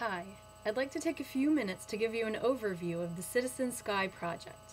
Hi, I'd like to take a few minutes to give you an overview of the Citizen Sky project.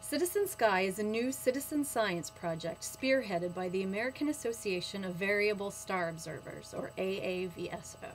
Citizen Sky is a new citizen science project spearheaded by the American Association of Variable Star Observers, or AAVSO.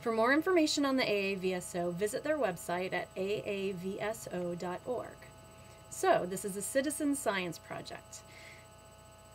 For more information on the AAVSO, visit their website at aavso.org. So, this is a citizen science project.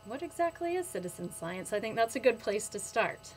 What exactly is citizen science? I think that's a good place to start.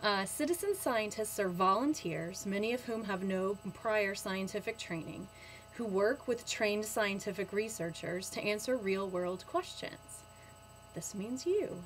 Uh, citizen scientists are volunteers, many of whom have no prior scientific training, who work with trained scientific researchers to answer real world questions. This means you.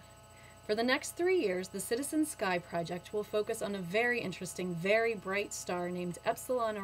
For the next three years, the Citizen Sky Project will focus on a very interesting, very bright star named Epsilon.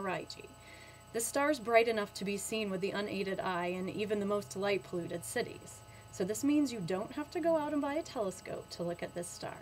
This star is bright enough to be seen with the unaided eye in even the most light polluted cities. So this means you don't have to go out and buy a telescope to look at this star.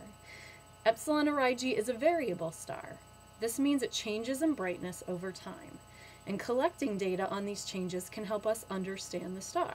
Epsilon Aurigae is a variable star. This means it changes in brightness over time, and collecting data on these changes can help us understand the star.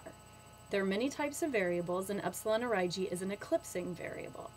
There are many types of variables, and Epsilon Aurigae is an eclipsing variable.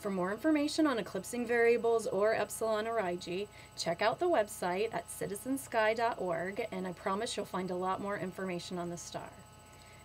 For more information on eclipsing variables or Epsilon Aurigae, check out the website at citizensky.org, and I promise you'll find a lot more information on the star.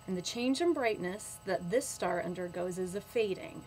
And the change in brightness that this star undergoes is a fading,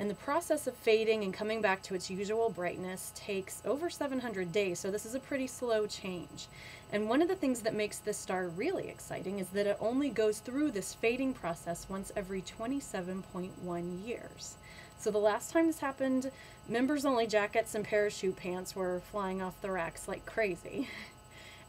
and the process of fading and coming back to its usual brightness takes over 700 days, so this is a pretty slow change. And one of the things that makes this star really exciting is that it only goes through this fading process once every 27.1 years. So the last time this happened, members only jackets and parachute pants were flying off the racks like crazy.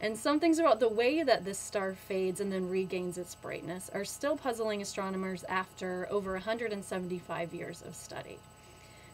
And some things about the way that this star fades and then regains its brightness are still puzzling astronomers after over 175 years of study.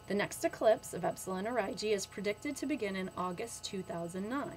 The next eclipse of Epsilon Aurigae is predicted to begin in August 2009.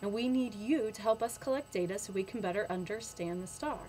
And we need you to help us collect data so we can better understand the star.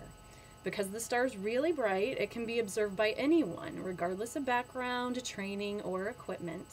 Because the star is really bright, it can be observed by anyone, regardless of background, training, or equipment.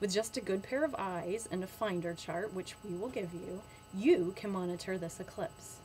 With just a good pair of eyes and a finder chart, which we will give you, you can monitor this eclipse.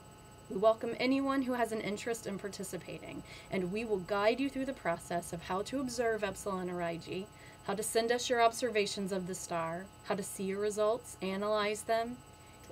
We welcome anyone who has an interest in participating, and we will guide you through the process of how to observe Epsilon Aurigae, how to send us your observations of the star, how to see your results, analyze them,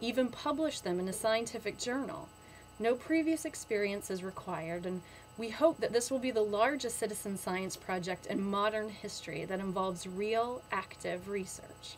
even publish them in a scientific journal. No previous experience is required, and we hope that this will be the largest citizen science project in modern history that involves real, active research.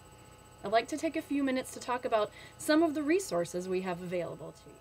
I'd like to take a few minutes to talk about some of the resources we have available to you.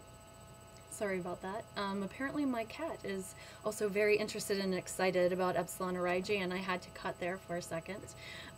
Sorry about that. Um, apparently my cat is also very interested and excited about Epsilon Aurigae, and I had to cut there for a second.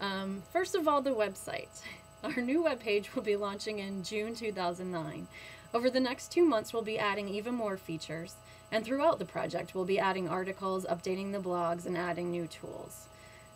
Um, first of all, the website. Our new webpage will be launching in June 2009. Over the next two months, we'll be adding even more features, and throughout the project, we'll be adding articles, updating the blogs, and adding new tools.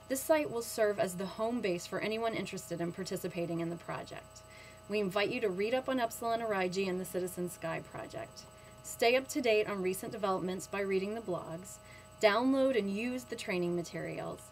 This site will serve as the home base for anyone interested in participating in the project. We invite you to read up on Epsilon Aurigae and the Citizen Sky project. Stay up to date on recent developments by reading the blogs. Download and use the training materials.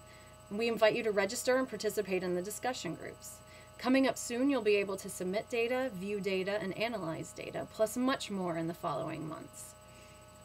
We invite you to register and participate in the discussion groups. Coming up soon, you'll be able to submit data, view data, and analyze data, plus much more in the following months.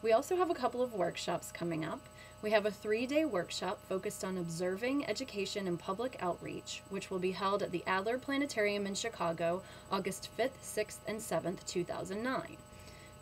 We also have a couple of workshops coming up. We have a three day workshop focused on observing, education, and public outreach, which will be held at the Adler Planetarium in Chicago August 5th, 6th, and 7th, 2009.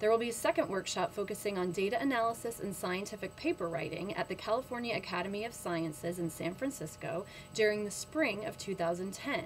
There will be a second workshop focusing on data analysis and scientific paper writing at the California Academy of Sciences in San Francisco during the spring of 2010.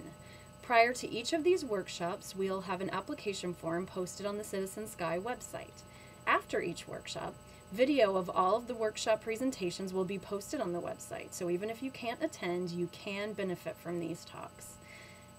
Prior to each of these workshops, we'll have an application form posted on the Citizen Sky website. After each workshop, Video of all of the workshop presentations will be posted on the website, so even if you can't attend, you can benefit from these talks.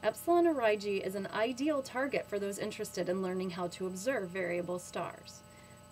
Epsilon Aurigae is an ideal target for those interested in learning how to observe variable stars.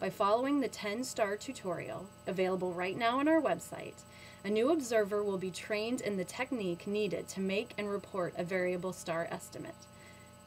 By following the 10 star tutorial, available right now on our website, a new observer will be trained in the technique needed to make and report a variable star estimate.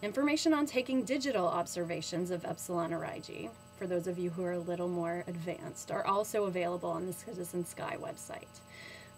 Information on taking digital observations of Epsilon Aurigae, for those of you who are a little more advanced, are also available on the Citizen Sky website.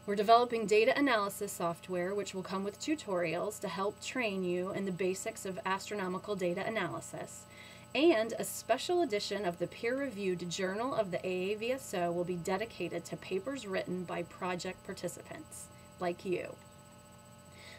We're developing data analysis software, which will come with tutorials to help train you in the basics of astronomical data analysis. And a special edition of the peer reviewed Journal of the AAVSO will be dedicated to papers written by project participants, like you.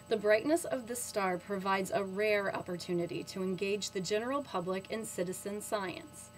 The brightness of this star provides a rare opportunity to engage the general public in citizen science.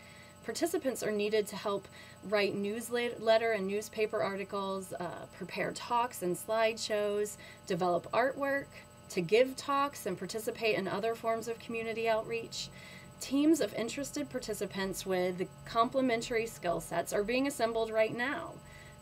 Participants are needed to help write newsletter and newspaper articles, uh, prepare talks and slideshows, develop artwork, to give talks and participate in other forms of community outreach. Teams of interested participants with complementary skill sets are being assembled right now.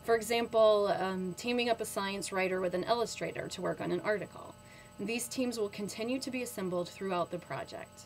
For example, um, teaming up a science writer with an illustrator to work on an article. These teams will continue to be assembled throughout the project.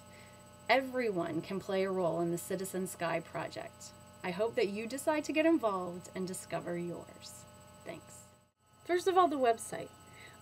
Everyone can play a role in the Citizen Sky project. I hope that you decide to get involved and discover yours. Thanks. First of all, the website.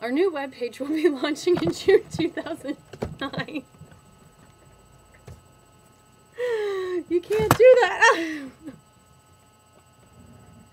Our new webpage will be launching in June 2009. You can't do that.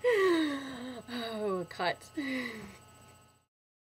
oh, cut.